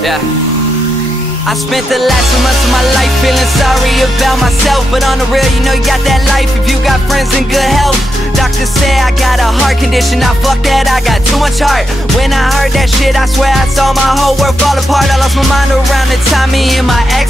I spent the last two months of my life feeling sorry about myself But on the real, you know you got that life if you got friends and good health. Doctors say I got a heart condition, I fuck that, I got too much heart. When I heard that shit, I swear I saw my whole world fall apart. I lost my mind around the time me and my ex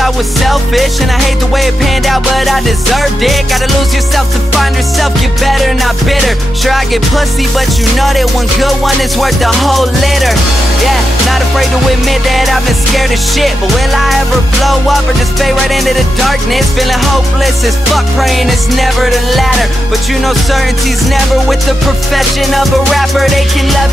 I was selfish, and I hate the way it panned out But I deserved it, gotta lose yourself to find yourself Get better, not bitter. Sure I get pussy, but you know that one good one is worth a whole litter. Yeah, not afraid to admit that I've been scared of shit But will I ever blow up or just fade right into the darkness? Feeling hopeless as fuck, praying it's never the latter. But you know certainty's never with the profession of a rapper They can love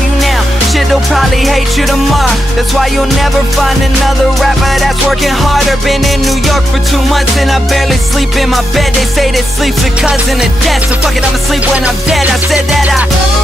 you now, they'll probably hate you tomorrow. That's why you'll never find another rapper that's working harder. Been in New York for two months and I barely sleep in my bed. They say that sleep's a cousin of death So fuck it, I'ma sleep when I'm dead. I said that I I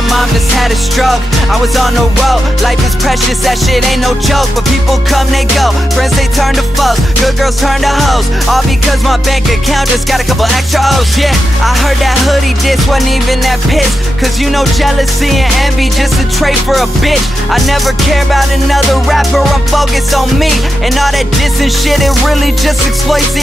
my mom just had a stroke. I was on the road, life is precious, that shit ain't no joke. But people come, they go. Friends, they turn to foes. Good girls turn to hoes. All because my bank account just got a couple extra O's. Yeah, I heard that hoodie diss wasn't even that pissed. Cause you know jealousy and envy just a for a bitch. I never care about another rapper, I'm focused on me. And all that dissing shit, it really just exploits the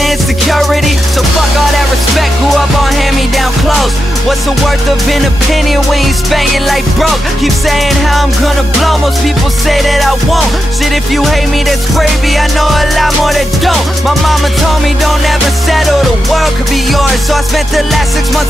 insecurity. So fuck all that respect, grew up on hand me down clothes. What's the worth of an opinion when you spend your life broke? Keep saying how I'm gonna blow, most people say that I won't. Shit, if you hate me, that's gravy,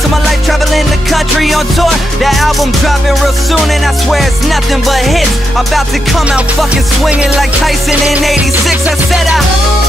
of my life traveling the country on tour. That album dropping real soon and I swear it's nothing but hits. I'm about to come out fucking swinging like Tyson in 86 I said I...